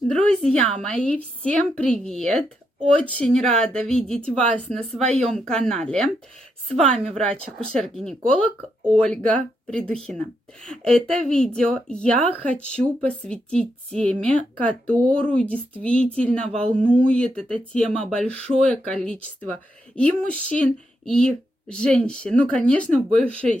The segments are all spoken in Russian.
Друзья мои, всем привет! Очень рада видеть вас на своем канале. С вами врач-акушер-гинеколог Ольга Придухина. Это видео я хочу посвятить теме, которую действительно волнует эта тема большое количество и мужчин, и женщин, ну, конечно, в большей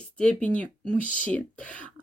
степени мужчин.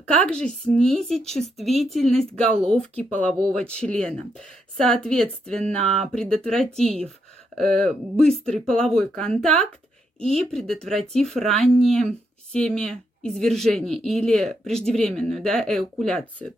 Как же снизить чувствительность головки полового члена? Соответственно, предотвратив э, быстрый половой контакт и предотвратив раннее семя извержение или преждевременную да, эякуляцию.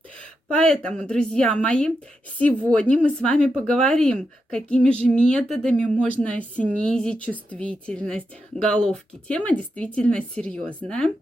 Поэтому, друзья мои, сегодня мы с вами поговорим, какими же методами можно снизить чувствительность головки. Тема действительно серьезная.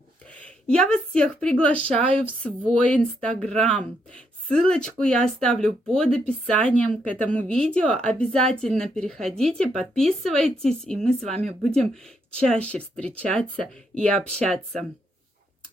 Я вас всех приглашаю в свой инстаграм. Ссылочку я оставлю под описанием к этому видео. Обязательно переходите, подписывайтесь, и мы с вами будем чаще встречаться и общаться.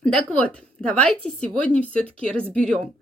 Так вот, давайте сегодня все-таки разберем.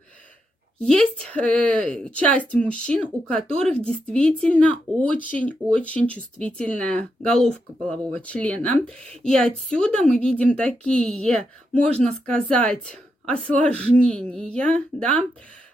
Есть э, часть мужчин, у которых действительно очень-очень чувствительная головка полового члена. И отсюда мы видим такие, можно сказать, осложнения, да,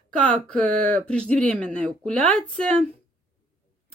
как э, преждевременная эякуляция,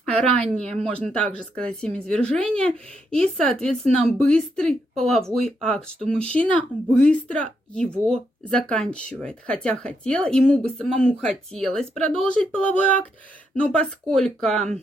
ранее, можно также сказать, семяизвержение и, соответственно, быстрый половой акт, что мужчина быстро его заканчивает. Хотя хотел, ему бы самому хотелось продолжить половой акт, но поскольку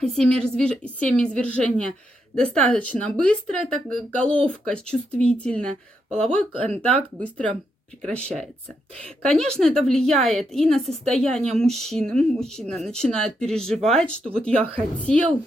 семяизвержение достаточно быстрое, так головка чувствительная, половой контакт быстро прекращается. Конечно, это влияет и на состояние мужчины. Мужчина начинает переживать, что вот я хотел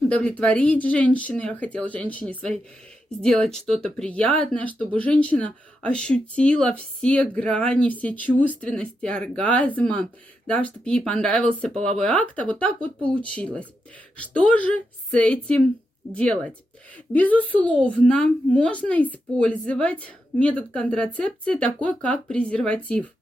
удовлетворить женщину, я хотел женщине своей сделать что-то приятное, чтобы женщина ощутила все грани, все чувственности оргазма, да, чтобы ей понравился половой акт, а вот так вот получилось. Что же с этим делать? Безусловно, можно использовать метод контрацепции такой, как презерватив.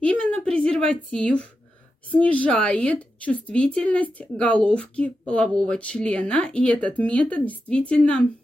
Именно презерватив снижает чувствительность головки полового члена, и этот метод действительно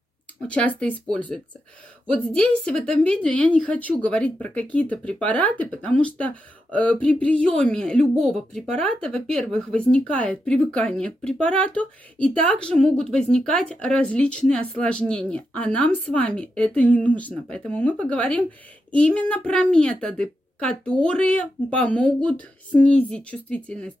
часто используется. Вот здесь, в этом видео, я не хочу говорить про какие-то препараты, потому что э, при приеме любого препарата, во-первых, возникает привыкание к препарату, и также могут возникать различные осложнения. А нам с вами это не нужно. Поэтому мы поговорим именно про методы, которые помогут снизить чувствительность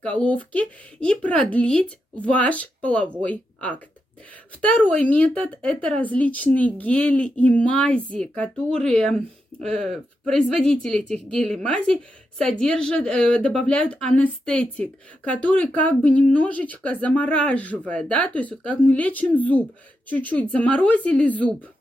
головки и продлить ваш половой акт. Второй метод – это различные гели и мази, которые э, производители этих гелей и мази содержат, э, добавляют анестетик, который как бы немножечко замораживает, да, то есть вот как мы лечим зуб, чуть-чуть заморозили зуб –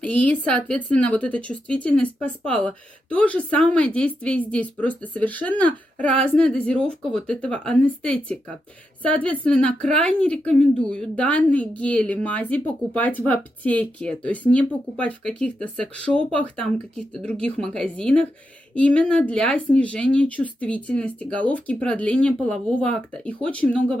и, соответственно, вот эта чувствительность поспала. То же самое действие и здесь, просто совершенно разная дозировка вот этого анестетика. Соответственно, крайне рекомендую данные гели, мази покупать в аптеке, то есть не покупать в каких-то секс-шопах, там каких-то других магазинах, именно для снижения чувствительности головки и продления полового акта. Их очень много в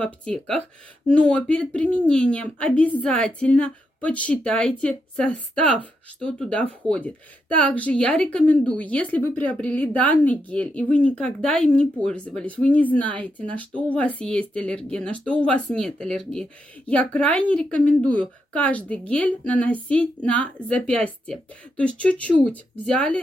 аптеках, но перед применением обязательно почитайте состав, что туда входит. Также я рекомендую, если вы приобрели данный гель и вы никогда им не пользовались, вы не знаете, на что у вас есть аллергия, на что у вас нет аллергии, я крайне рекомендую каждый гель наносить на запястье. То есть чуть-чуть взяли,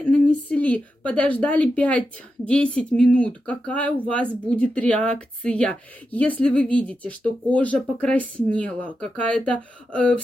нанесли, подождали 5-10 минут, какая у вас будет реакция. Если вы видите, что кожа покраснела, какая-то э,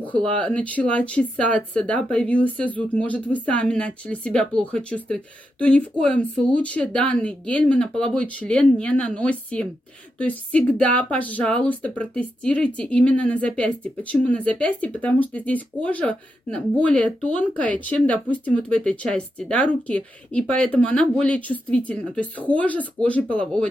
вспухла, начала чесаться, да, появился зуд, может вы сами начали себя плохо чувствовать, то ни в коем случае данный гель мы на половой член не наносим. То есть всегда, пожалуйста, протестируйте именно на запястье. Почему на запястье, потому что здесь кожа более тонкая, чем, допустим, вот в этой части, да, руки, и поэтому она более чувствительна, то есть схожа с кожей полового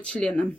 члена.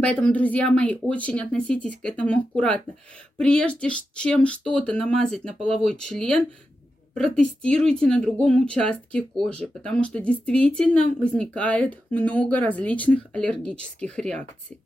Поэтому, друзья мои, очень относитесь к этому аккуратно. Прежде чем что-то намазать на половой член, протестируйте на другом участке кожи, потому что действительно возникает много различных аллергических реакций.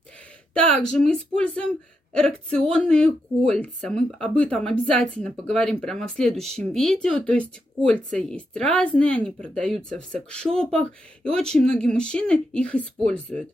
Также мы используем эрекционные кольца. Мы об этом обязательно поговорим прямо в следующем видео. То есть кольца есть разные, они продаются в секс-шопах, и очень многие мужчины их используют.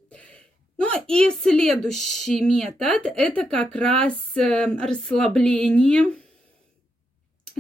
Ну и следующий метод – это как раз э, расслабление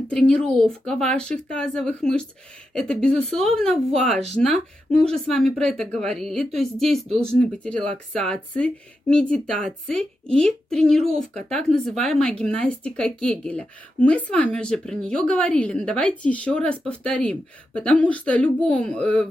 тренировка ваших тазовых мышц. Это, безусловно, важно. Мы уже с вами про это говорили. То есть здесь должны быть релаксации, медитации и тренировка, так называемая гимнастика Кегеля. Мы с вами уже про нее говорили, но давайте еще раз повторим. Потому что любом э,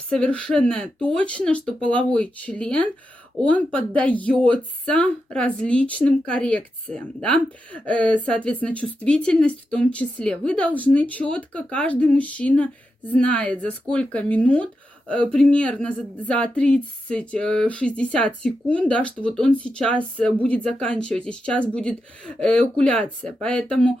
совершенно точно, что половой член – он поддается различным коррекциям, да, э, соответственно, чувствительность в том числе. Вы должны четко, каждый мужчина знает, за сколько минут э, примерно за, за 30-60 э, секунд, да, что вот он сейчас будет заканчивать, и сейчас будет эякуляция. Поэтому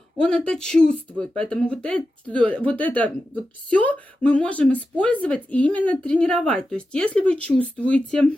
он это чувствует. Поэтому вот это, вот это вот все мы можем использовать и именно тренировать. То есть, если вы чувствуете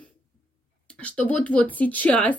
что вот-вот сейчас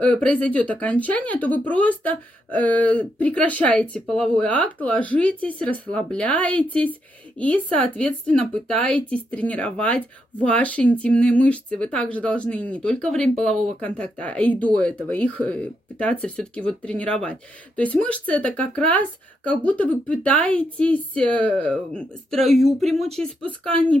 произойдет окончание, то вы просто э, прекращаете половой акт, ложитесь, расслабляетесь и, соответственно, пытаетесь тренировать ваши интимные мышцы. Вы также должны не только во время полового контакта, а и до этого их э, пытаться все-таки вот тренировать. То есть мышцы это как раз как будто вы пытаетесь э, строю при мочеиспускании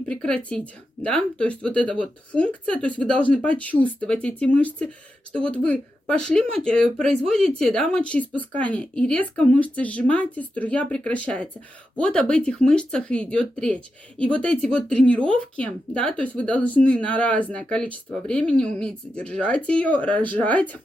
прекратить, да, то есть вот эта вот функция, то есть вы должны почувствовать эти мышцы, что вот вы пошли, э, производите да, мочеиспускание, и резко мышцы сжимаете, струя прекращается. Вот об этих мышцах и идет речь. И вот эти вот тренировки, да, то есть вы должны на разное количество времени уметь задержать ее, рожать.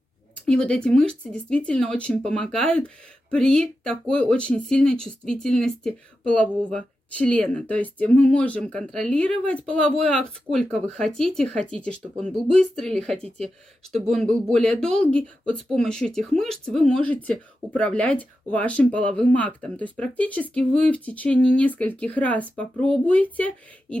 И вот эти мышцы действительно очень помогают при такой очень сильной чувствительности полового члена. То есть мы можем контролировать половой акт, сколько вы хотите. Хотите, чтобы он был быстрый или хотите, чтобы он был более долгий. Вот с помощью этих мышц вы можете управлять вашим половым актом. То есть практически вы в течение нескольких раз попробуете, и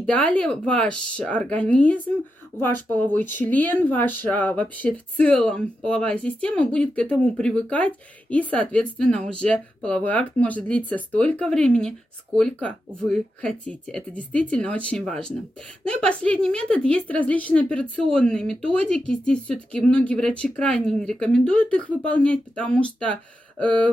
далее ваш организм ваш половой член, ваша вообще в целом половая система будет к этому привыкать, и, соответственно, уже половой акт может длиться столько времени, сколько вы хотите. Это действительно очень важно. Ну и последний метод, есть различные операционные методики. Здесь все-таки многие врачи крайне не рекомендуют их выполнять, потому что э,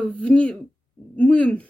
в не... мы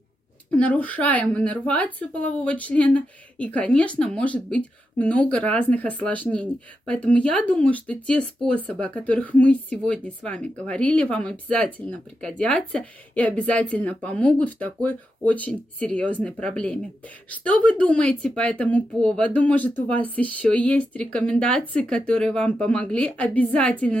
нарушаем иннервацию полового члена, и, конечно, может быть много разных осложнений. Поэтому я думаю, что те способы, о которых мы сегодня с вами говорили, вам обязательно пригодятся и обязательно помогут в такой очень серьезной проблеме. Что вы думаете по этому поводу? Может, у вас еще есть рекомендации, которые вам помогли? Обязательно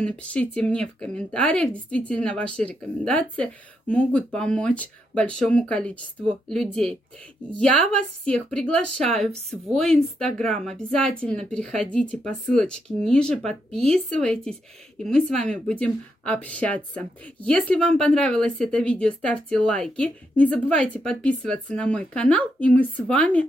напишите мне в комментариях. Действительно, ваши рекомендации могут помочь большому количеству людей. Я вас всех приглашаю в свой инстаграм. Обязательно переходите по ссылочке ниже, подписывайтесь, и мы с вами будем общаться. Если вам понравилось это видео, ставьте лайки. Не забывайте подписываться на мой канал, и мы с вами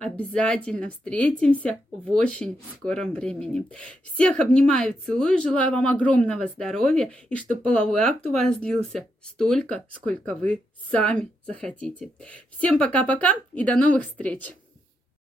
обязательно встретимся в очень скором времени. Всех обнимаю, целую, желаю вам огромного здоровья и чтобы половой акт у вас длился столько, сколько вы сами захотите. Всем пока-пока и до новых встреч!